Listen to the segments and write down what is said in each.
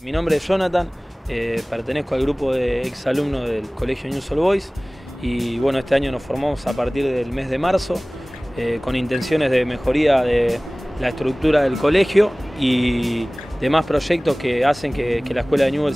Mi nombre es Jonathan, eh, pertenezco al grupo de exalumnos del Colegio New Soul Boys y bueno, este año nos formamos a partir del mes de marzo eh, con intenciones de mejoría de la estructura del colegio y demás proyectos que hacen que, la escuela de Newell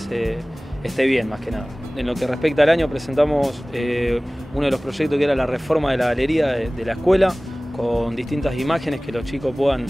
esté bien más que nada. En lo que respecta al año presentamos eh, uno de los proyectos que era la reforma de la galería de, la escuela con distintas imágenes que los chicos puedan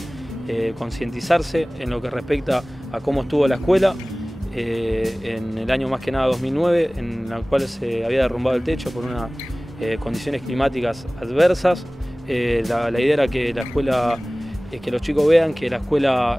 eh, concientizarse en lo que respecta a cómo estuvo la escuela eh, en el año más que nada 2009 en la cual se había derrumbado el techo por unas condiciones climáticas adversas. La, idea era que la escuela que los chicos vean que la escuela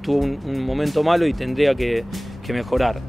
tuvo un, momento malo y tendría que, mejorar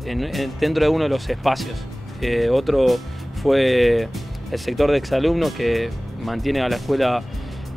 dentro de uno de los espacios. Eh, otro fue el sector de exalumnos que mantiene a la escuela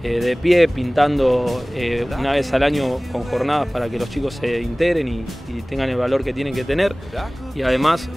eh, de pie, pintando eh, una vez al año con jornadas para que los chicos se integren y, tengan el valor que tienen que tener. Y además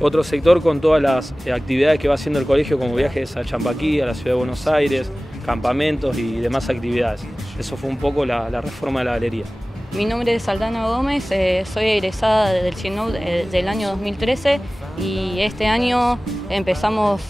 otro sector con todas las actividades que va haciendo el colegio como viajes a Champaquí, a la ciudad de Buenos Aires, campamentos y demás actividades. Eso fue un poco la reforma de la galería. Mi nombre es Aldana Gómez, eh, soy egresada del CIENOU eh, del año 2013 y este año empezamos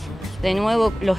de nuevo los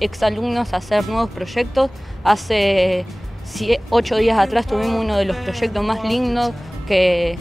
exalumnos a hacer nuevos proyectos. Hace ocho días atrás tuvimos uno de los proyectos más lindos que,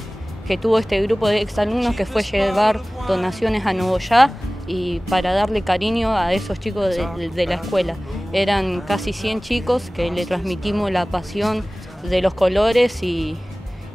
tuvo este grupo de exalumnos que fue llevar donaciones a Novoyá y para darle cariño a esos chicos de, de la escuela. Eran casi 100 chicos que le transmitimos la pasión de los colores y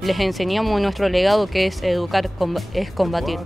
les enseñamos nuestro legado que es educar, es combatir.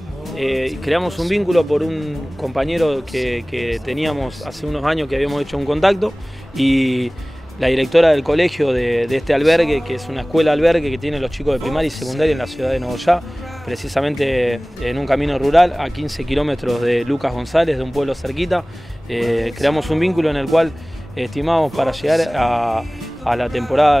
Eh, creamos un vínculo por un compañero que, teníamos hace unos años que habíamos hecho un contacto y la directora del colegio de, este albergue, que es una escuela albergue que tiene los chicos de primaria y secundaria en la ciudad de Novoyá, precisamente en un camino rural a 15 kilómetros de Lucas González, de un pueblo cerquita. Eh, creamos un vínculo en el cual estimamos para llegar a a la temporada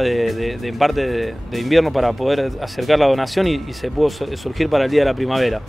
de, en parte de, invierno para poder acercar la donación y, se pudo surgir para el día de la primavera.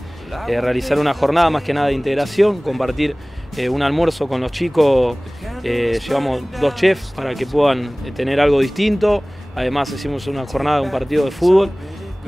Eh, realizar una jornada más que nada de integración, compartir eh, un almuerzo con los chicos, eh, llevamos dos chefs para que puedan tener algo distinto, además hicimos una jornada, un partido de fútbol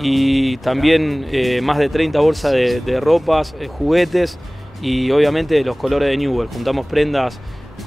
y también más de 30 bolsas de, ropas, juguetes y obviamente los colores de Newell. Juntamos prendas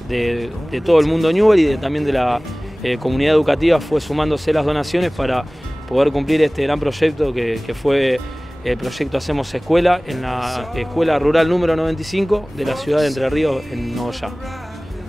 de, todo el mundo Newell y también de la eh, comunidad educativa fue sumándose las donaciones para poder cumplir este gran proyecto que, fue el proyecto Hacemos Escuela en la Escuela Rural número 95 de la ciudad de Entre Ríos en Novoya.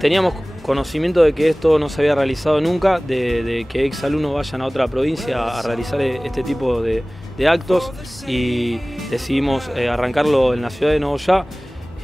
Teníamos conocimiento de que esto no se había realizado nunca, de, que exalumnos vayan a otra provincia a realizar este tipo de, actos y decidimos eh, arrancarlo en la ciudad de Novoya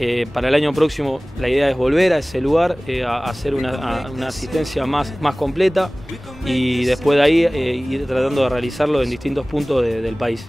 eh, para el año próximo la idea es volver a ese lugar, eh, a hacer una, asistencia más, más completa y después de ahí eh, ir tratando de realizarlo en distintos puntos del país.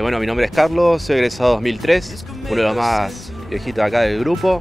bueno, mi nombre es Carlos, soy egresado 2003, uno de los más viejitos acá del grupo.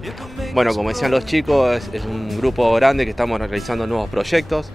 Bueno, como decían los chicos, es, un grupo grande que estamos realizando nuevos proyectos.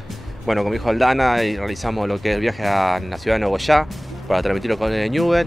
Bueno, con mi hijo Aldana y realizamos lo que es el viaje a la ciudad de Nogoyá para transmitirlo con el Newell.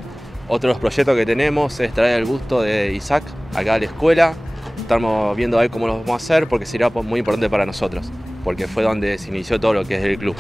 Otros proyectos que tenemos es traer el busto de Isaac acá a la escuela. Estamos viendo a ver cómo lo vamos a hacer porque sería muy importante para nosotros, porque fue donde se inició todo lo que es el club.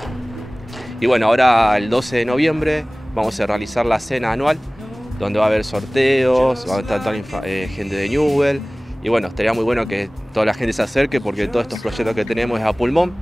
Y bueno, ahora el 12 de noviembre vamos a realizar la cena anual, donde va a haber sorteos, va a estar toda la eh, gente de Newell. Y bueno, estaría muy bueno que toda la gente se acerque porque todos estos proyectos que tenemos es a pulmón,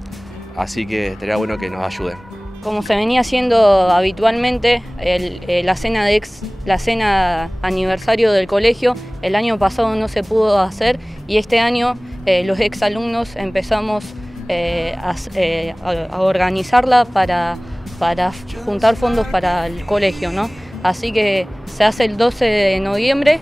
así que estaría bueno que nos ayuden. Como se venía haciendo habitualmente, eh, la, cena de la cena aniversario del colegio, el año pasado no se pudo hacer y este año eh, los exalumnos empezamos eh, a, organizarla para, para juntar fondos para el colegio. ¿no? Así que se hace el 12 de noviembre,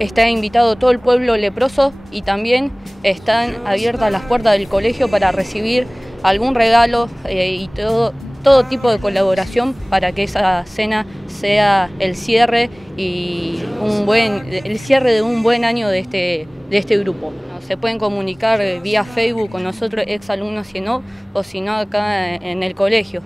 está invitado todo el pueblo leproso y también están abiertas las puertas del colegio para recibir algún regalo eh, y todo, todo tipo de colaboración para que esa cena sea el cierre y un buen el cierre de un buen año de este, de este grupo. Se pueden comunicar vía Facebook con nosotros, ex alumnos si no, o si no acá en el colegio.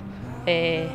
Eh,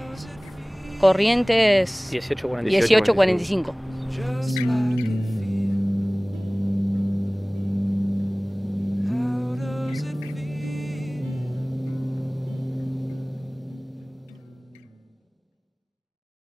Corrientes 1845. 1845.